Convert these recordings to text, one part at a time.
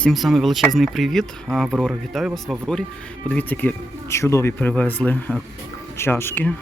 Всім самий величезний привіт. Аврора, вітаю вас в Аврорі. Подивіться, які чудові привезли е, чашки.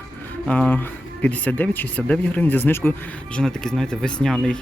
59-69 гривень зі знижкою. Вже на такий, знаєте, весняний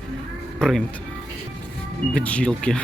принт. Бджілки.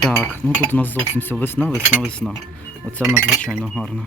Так, ну тут у нас зовсім все весна, весна, весна. Оця надзвичайно гарна.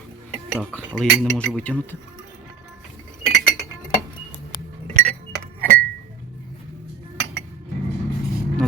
Так, але я її не можу витягнути.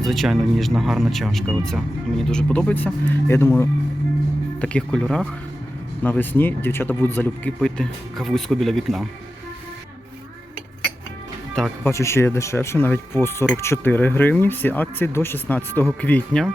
Надзвичайно ніжна, гарна чашка. Оця. Мені дуже подобається. Я думаю, в таких кольорах навесні дівчата будуть залюбки пити кавуську біля вікна. Так, бачу, що є дешевше, навіть по 44 гривні. Всі акції до 16 квітня.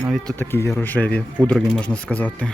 Навіть тут такі є рожеві, пудрові, можна сказати.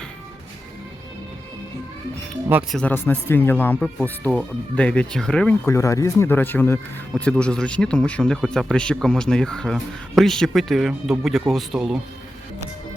В акції зараз настільні лампи по 109 гривень, кольора різні. До речі, вони оці дуже зручні, тому що у них оця прищіпка можна їх е, прищепити до будь-якого столу.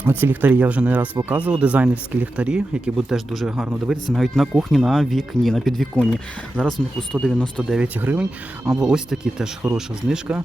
Оці ліхтарі я вже не раз показував, дизайнерські ліхтарі, які будуть теж дуже гарно дивитися, навіть на кухні, на вікні, на підвіконні. Зараз у них по 199 гривень, або ось такі теж хороша знижка.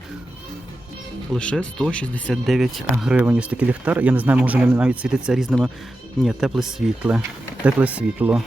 Лише 169 гривень. Ось такий ліхтар. Я не знаю, може він навіть світиться різними. Ні, тепле світле. Тепле світло.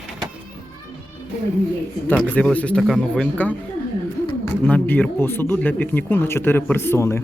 Так, з'явилася ось така новинка. Набір посуду для пікніку на 4 персони.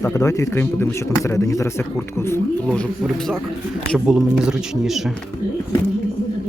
Так, давайте відкриємо, подивимося, що там всередині. Зараз я куртку вложу в рюкзак, щоб було мені зручніше.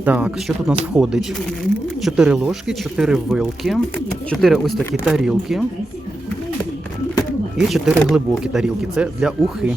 Так, що тут у нас входить? 4 ложки, 4 вилки, 4 ось такі тарілки. І 4 глибокі тарілки. Це для ухи.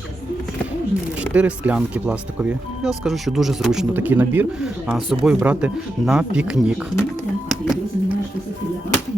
4 склянки пластикові. Я скажу, що дуже зручно такий набір а, з собою брати на пікнік.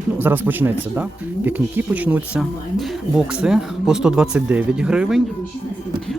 Ну, зараз почнеться, да? Пікніки почнуться. Бокси по 129 гривень.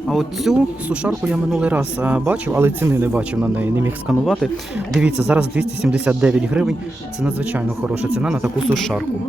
А от цю сушарку я минулий раз бачив, але ціни не бачив на неї, не міг сканувати. Дивіться, зараз 279 гривень. Це надзвичайно хороша ціна на таку сушарку.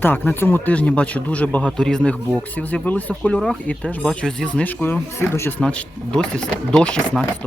Так, на цьому тижні бачу дуже багато різних боксів з'явилося в кольорах і теж бачу зі знижкою всі до 16, до, до 16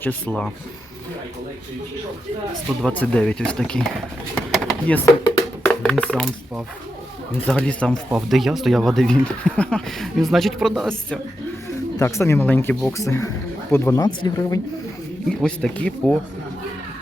числа. 129 ось такий. Є він сам впав. Він взагалі сам впав. Де я стояв, а де він. Він, значить, продасться. Так, самі маленькі бокси по 12 гривень. І ось такі по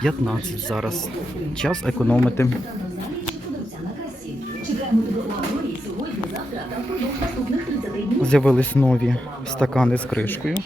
15 зараз. Час економити. З'явились нові стакани з кришкою.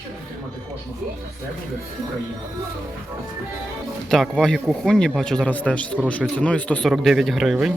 Так, ваги кухонні, бачу, зараз теж з хорошою ціною 149 гривень.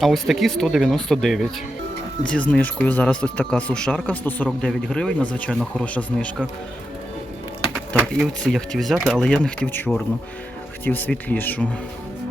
А ось такі 199. Зі знижкою зараз ось така сушарка 149 гривень, надзвичайно хороша знижка. Так, і оці я хотів взяти, але я не хотів чорну. Хотів світлішу.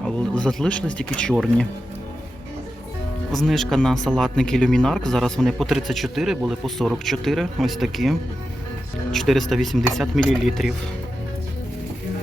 Але залишились тільки чорні. Знижка на салатники люмінарк. Зараз вони по 34, були по 44. Ось такі. 480 мл.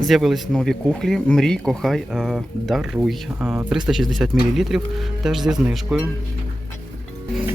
З'явились нові кухлі. Мрій, кохай, е, даруй. Е, 360 мл. Теж зі знижкою.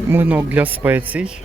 Млинок для спецій.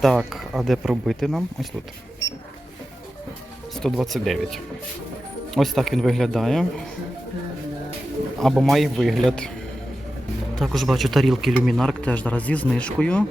Так, а де пробити нам? Ось тут. 129. Ось так він виглядає. Або має вигляд. Також бачу тарілки Люмінарк теж зараз зі знижкою.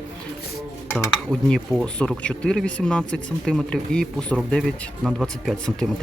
Так, одні по 44,18 см і по 49 на 25 см.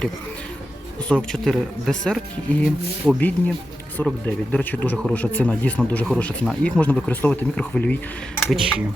По 44 десерт і обідні 49. До речі, дуже хороша ціна, дійсно дуже хороша ціна. І їх можна використовувати в мікрохвильовій печі.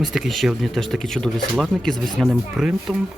Ось такі ще одні теж такі чудові салатники з весняним принтом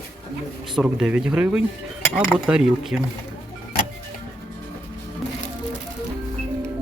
49 гривень або тарілки.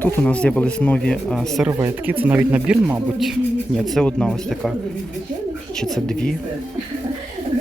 Тут у нас з'явились нові а, серветки. Це навіть набір, мабуть. Ні, це одна ось така. Чи це дві?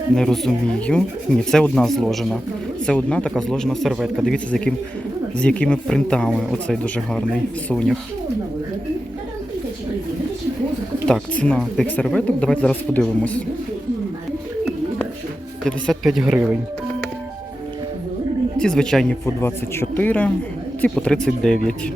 Не розумію. Ні, це одна зложена. Це одна така зложена серветка. Дивіться, з, яким, з якими принтами. Оцей дуже гарний сонях. Так, ціна тих серветок. Давайте зараз подивимось. 55 гривень. Ці звичайні по 24, ці по 39.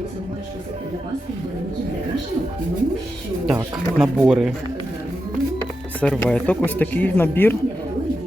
Набори серветок. Ось такий набір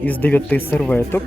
із 9 серветок.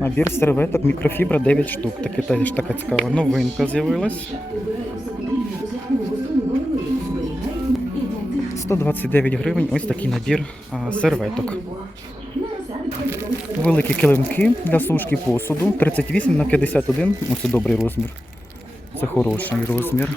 Набір серветок, мікрофібра 9 штук. Таке теж така цікава новинка з'явилась. 129 гривень ось такий набір а, серветок. Великі килимки для сушки посуду 38 на 51. Ну, це добрий розмір. Це хороший розмір.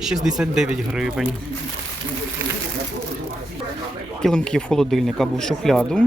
69 гривень. Килимки в холодильник або в шухляду.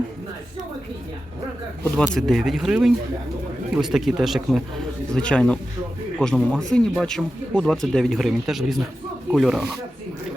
По 29 гривень. І ось такі теж, як ми звичайно в кожному магазині бачимо, по 29 гривень, теж в різних кольорах.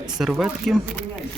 Серветки,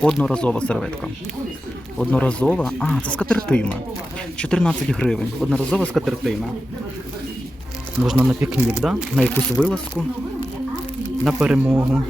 одноразова серветка. Одноразова. А, це скатертина. 14 гривень. Одноразова скатертина. Можна на пікнік, да? на якусь вилазку, на перемогу.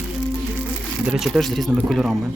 До речі, теж з різними кольорами.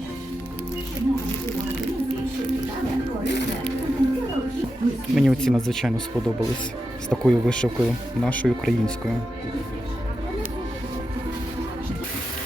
Мені оці надзвичайно сподобались з такою вишивкою нашою українською.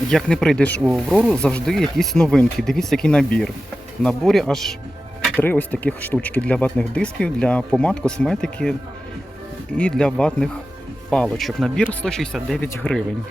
Як не прийдеш у Аврору, завжди якісь новинки. Дивіться, який набір. В наборі аж три ось таких штучки для ватних дисків, для помад, косметики і для ватних палочок. Набір 169 гривень.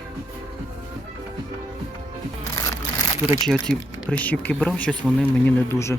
До речі, я ці прищіпки брав, щось вони мені не дуже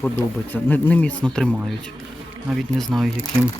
подобаються. Не, не міцно тримають. Навіть не знаю, яким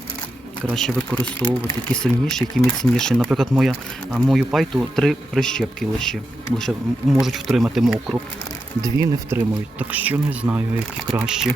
краще використовувати, які сильніші, які міцніші. Наприклад, моя, мою пайту три прищепки лише, лише можуть втримати мокру. Дві не втримують. Так що не знаю, які кращі.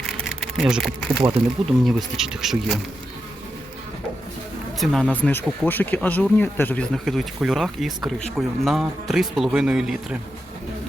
Я вже купувати не буду, мені вистачить тих, що є. Ціна на знижку кошики ажурні, теж в різних кольорах і з кришкою на 3,5 літри.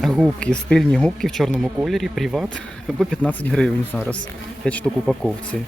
Губки, стильні губки в чорному кольорі, приват по 15 гривень зараз. 5 штук упаковці.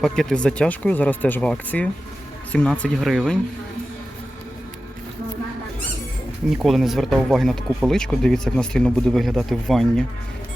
Пакети з затяжкою зараз теж в акції. 17 гривень. Ніколи не звертав уваги на таку поличку. Дивіться, як вона стильно буде виглядати в ванні.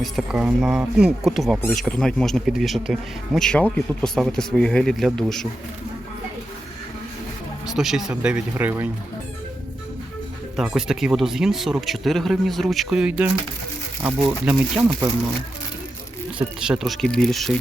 Ось така на ну, котова поличка. Тут навіть можна підвішати мочалки і тут поставити свої гелі для душу. 169 гривень. Так, ось такий водозгін 44 гривні з ручкою йде. Або для миття, напевно. Це ще трошки більший.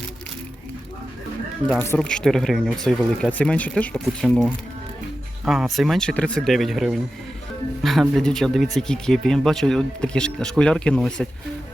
Да, 44 гривні, оцей великий. А цей менший теж таку ціну. А, цей менший 39 гривень. Для дівчат, дивіться, які кепі. Я бачу, такі школярки носять.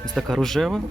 Ось така рожева.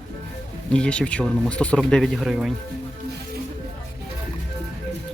І є ще в чорному. 149 гривень.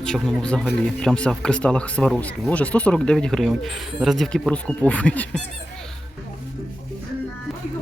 Чорному взагалі. Прям вся в кристалах Сваровських. Боже, 149 гривень. Зараз дівки порозкуповують.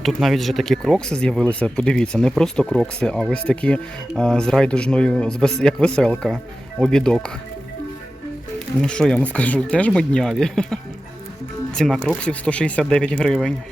Тут навіть вже такі крокси з'явилися. Подивіться, не просто крокси, а ось такі а, з райдужною, з вес- як веселка, обідок. Ну що я вам скажу, теж модняві. Ціна кроксів 169 гривень.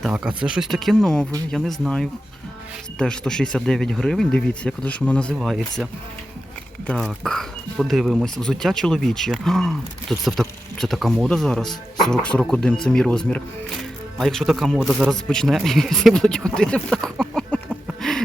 Так, а це щось таке нове, я не знаю. Теж 169 гривень. Дивіться, як же воно називається. Так, подивимось. Взуття чоловіче. А, то це, це така мода зараз. 40-41 це мій розмір. А якщо така мода зараз почне, всі будуть ходити в такому.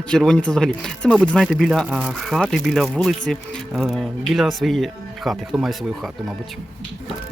Червоні це взагалі. Це, мабуть, знаєте, біля а, хати, біля вулиці, е, біля своєї хати. Хто має свою хату, мабуть.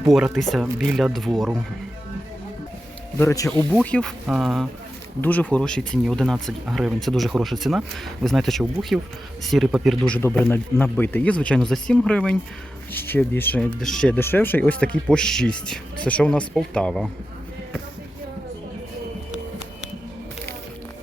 Поратися біля двору. До речі, обухів а, дуже в хорошій ціні. 11 гривень. Це дуже хороша ціна. Ви знаєте, що обухів сірий папір дуже добре набитий. Є, звичайно, за 7 гривень, ще більше, ще дешевший. Ось такий по 6. Це що у нас Полтава.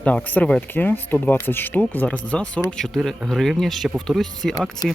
Так, серветки 120 штук, зараз за 44 гривні. Ще повторюсь, ці акції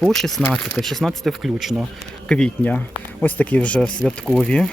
по 16, 16 включно квітня. Ось такі вже святкові.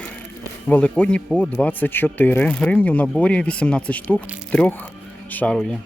Великодні по 24 гривні. В наборі 18 штук, трьох шарові.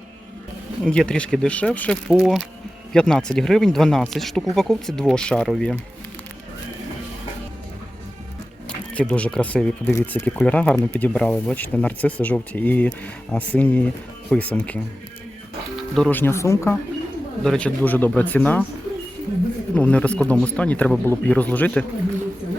Є трішки дешевше по 15 гривень, 12 штук в упаковці, двошарові. Ці дуже красиві, подивіться, які кольори гарно підібрали. Бачите, нарциси жовті і сині писанки. Дорожня сумка. До речі, дуже добра ціна. Ну, в нерозкладному стані, треба було б її розложити.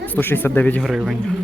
169 гривень.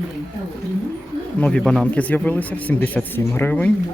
Нові бананки з'явилися, 77 гривень.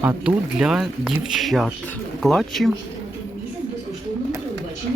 А тут для дівчат клатчі.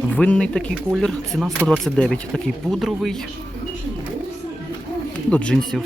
Винний такий колір, ціна 129, такий пудровий. До джинсів.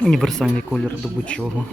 Універсальний колір до будь-чого.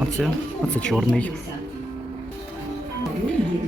А це, а це чорний.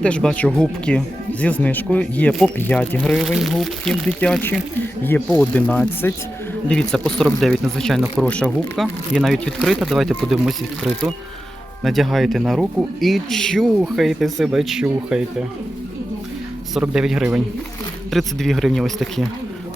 Теж бачу губки зі знижкою. Є по 5 гривень губки дитячі, є по 11. Дивіться, по 49 надзвичайно хороша губка. Є навіть відкрита. Давайте подивимось відкриту. Надягаєте на руку і чухайте себе, чухайте. 49 гривень. 32 гривні ось такі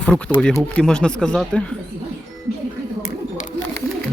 фруктові губки, можна сказати.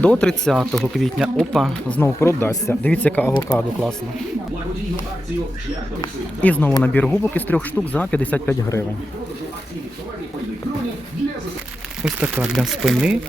До 30 квітня. Опа, знову продасться. Дивіться, яка авокадо класна. І знову набір губок із трьох штук за 55 гривень. Ось така для спини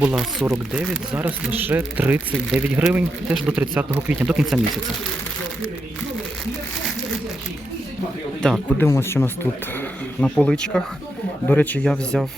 була 49, зараз лише 39 гривень, теж до 30 квітня, до кінця місяця. Так, подивимось, що у нас тут на поличках. До речі, я взяв,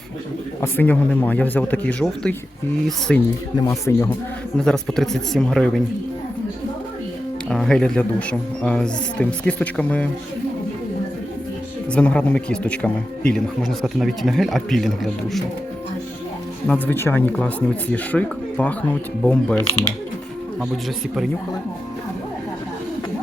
а синього нема. Я взяв такий жовтий і синій. Нема синього. Вони зараз по 37 гривень. А, геля для душу. З тим з кісточками. З виноградними кісточками. Пілінг, можна сказати, навіть не гель, а пілінг для душу. Надзвичайні класні оці шик пахнуть бомбезно. Мабуть, вже всі перенюхали.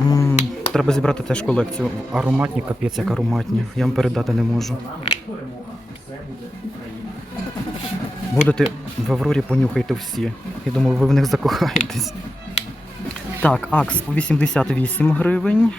М, Треба зібрати теж колекцію. Ароматні, капець, як ароматні. Я вам передати не можу. Будете в Аврорі понюхайте всі. Я думаю, ви в них закохаєтесь. Так, Акс по 88 гривень.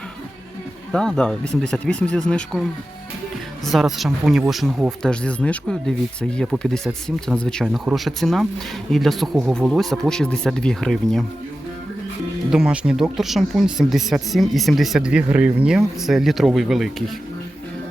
Так, да, 88 зі знижкою. Зараз шампуні Wash Go теж зі знижкою. Дивіться, є по 57, це надзвичайно хороша ціна. І для сухого волосся по 62 гривні. Домашній доктор шампунь 77 і 72 гривні. Це літровий великий.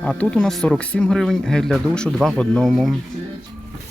А тут у нас 47 гривень, гель для душу, два в одному.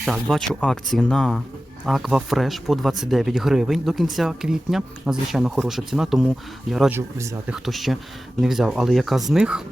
Так, бачу акції на Aquafresh по 29 гривень до кінця квітня. Надзвичайно хороша ціна, тому я раджу взяти, хто ще не взяв. Але яка з них?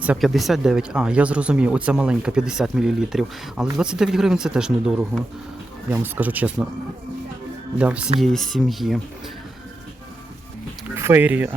Ця 59. А, я зрозумів, оця маленька 50 мл. Але 29 гривень це теж недорого. Я вам скажу чесно. Для всієї сім'ї. Фейрі,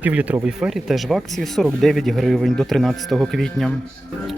півлітровий фейрі теж в акції 49 гривень до 13 квітня.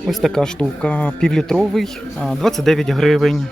Ось така штука. Півлітровий 29 гривень.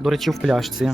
До речі, в пляшці.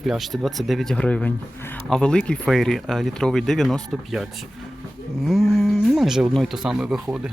В пляшці 29 гривень. А великий фейрі літровий 95. Майже одно й то саме виходить.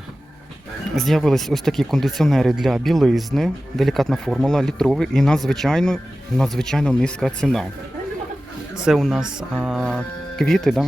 З'явились ось такі кондиціонери для білизни, делікатна формула, літровий і надзвичайно, надзвичайно низька ціна. Це у нас а, квіти, да?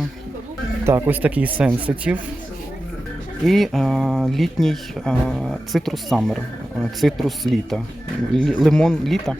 Так, ось такий сенситив. І а, літній а, цитрус самер, цитрус літа. Лі- Лимон літа,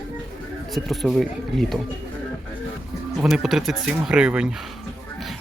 цитрусове літо. Вони по 37 гривень.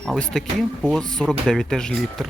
А ось такі по 49 теж літр.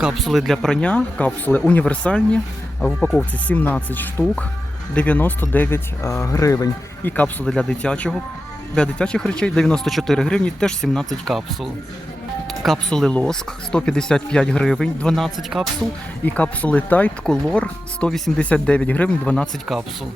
Капсули для прання, капсули універсальні. В упаковці 17 штук, 99 гривень. І капсули для дитячого. Для дитячих речей 94 гривні, теж 17 капсул. Капсули лоск 155 гривень, 12 капсул. І капсули Tide Color 189 гривень, 12 капсул.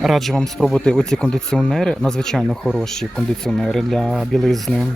Раджу вам спробувати оці кондиціонери, надзвичайно хороші кондиціонери для білизни.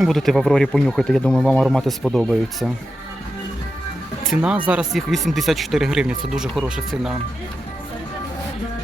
Будете в Аврорі понюхати, я думаю, вам аромати сподобаються. Ціна зараз їх 84 гривні, це дуже хороша ціна.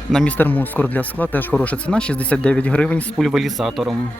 На містер Мускур для скла теж хороша ціна, 69 гривень з пульверізатором.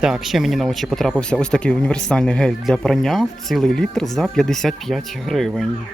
Так, ще мені на очі потрапився ось такий універсальний гель для прання, цілий літр за 55 гривень.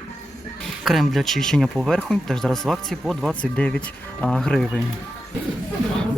Крем для чищення поверхонь теж зараз в акції по 29 а, гривень.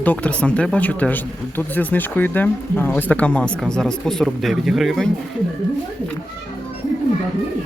Доктор Санте бачу теж тут зі знижкою йде. А, ось така маска зараз по 49 гривень.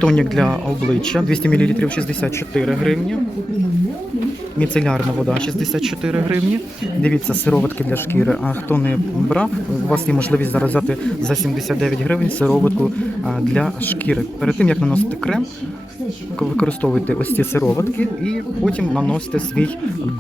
Тонік для обличчя 200 мл 64 гривні. Міцелярна вода 64 гривні. Дивіться, сироватки для шкіри. А хто не брав, у вас є можливість зараз взяти за 79 гривень сироватку для шкіри. Перед тим як наносити крем, використовуйте ось ці сироватки і потім наносите свій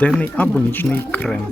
денний або нічний крем.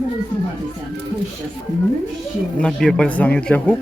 Набір бальзамів для губ.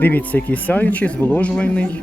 Дивіться, який сяючий, зволожувальний.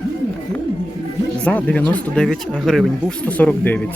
За 99 гривень, був 149.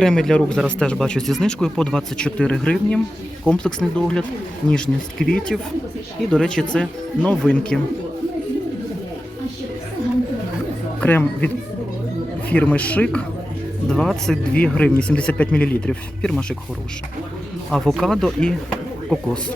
Креми для рук зараз теж бачу зі знижкою по 24 гривні. Комплексний догляд, ніжність квітів. І, до речі, це новинки. Крем від фірми Шик 22 гривні, 75 мл. Фірма Шик хороша. Авокадо і кокос.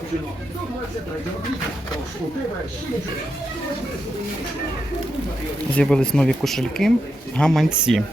З'явились нові кошельки, гаманці.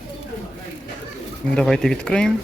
Давайте відкриємо.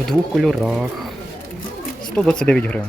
В двох кольорах. 129 гривень.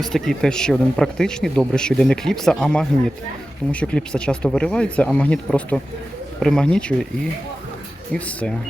Ось такий теж ще один практичний. Добре, що йде не кліпса, а магніт. Тому що кліпса часто виривається, а магніт просто примагнічує і, і все.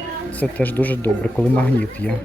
Це теж дуже добре, коли магніт є.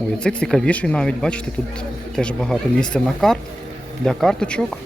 Ой, це цікавіший навіть, бачите, тут теж багато місця на карт, для карточок,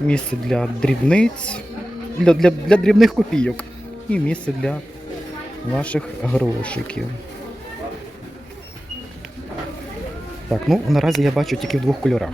місце для дрібниць, для, для, для дрібних копійок і місце для ваших грошиків. Так, ну наразі я бачу тільки в двох кольорах.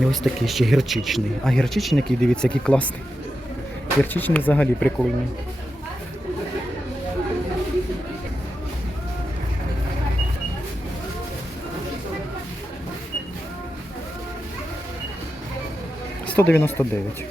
І ось такий ще гірчичний. А гірчичний, який, дивіться, який класний. Гірчичний взагалі прикольний. Сто дев'яносто дев'ять.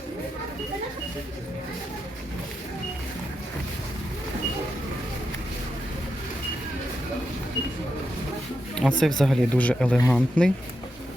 А це взагалі дуже елегантний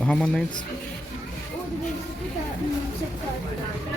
гаманець.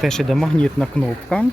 Теж іде магнітна кнопка.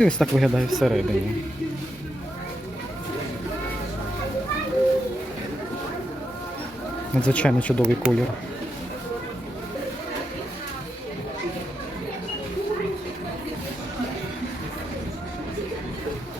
І ось так виглядає всередині. Надзвичайно чудовий колір.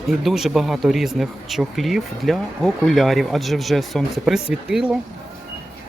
І дуже багато різних чохлів для окулярів, адже вже сонце присвітило.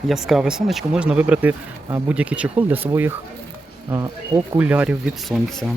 Яскраве сонечко можна вибрати будь-який чохол для своїх окулярів від сонця.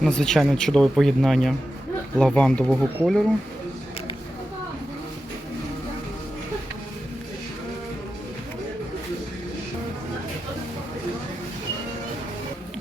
Надзвичайно чудове поєднання лавандового кольору.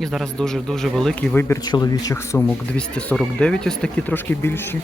І зараз дуже-дуже великий вибір чоловічих сумок. 249, ось такі трошки більші,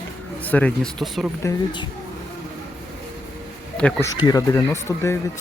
середні 149, екошкіра 99.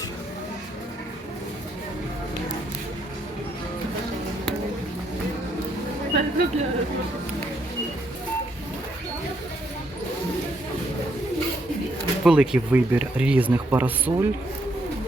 Великий вибір різних парасоль.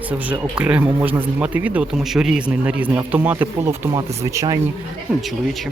Це вже окремо можна знімати відео, тому що різний на різний автомати, полуавтомати звичайні, ну і чоловічі.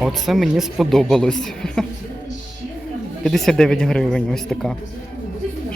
Оце мені сподобалось. 59 гривень ось така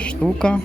штука.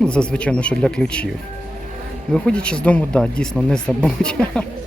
Ну, зазвичай, що для ключів. Виходячи з дому, да, дійсно не забудь.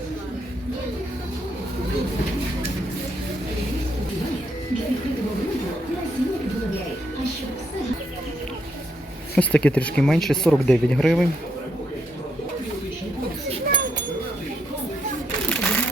такі трішки менші, 49 гривень.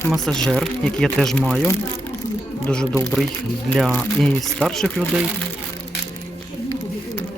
Масажер, який я теж маю. Дуже добрий для і старших людей.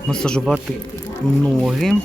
Масажувати ноги.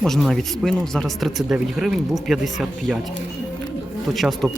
Можна навіть спину. Зараз 39 гривень, був 55. То часто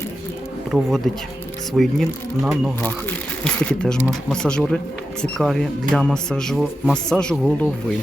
проводить свої дні на ногах. Ось такі теж масажори цікаві для масажу, масажу голови.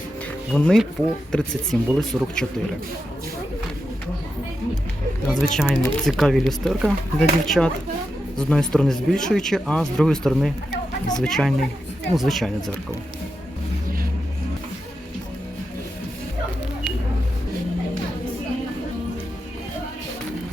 Вони по 37, були 44. Надзвичайно цікаві люстерка для дівчат. З одної сторони збільшуючи, а з другої сторони звичайний, ну, звичайне дзеркало.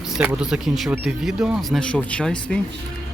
Все, буду закінчувати відео. Знайшов чай свій.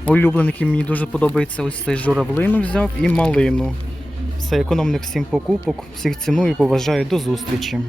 Улюблений, який мені дуже подобається, ось цей журавлину взяв і малину. Все, економних всім покупок, всіх ціную, поважаю, до зустрічі.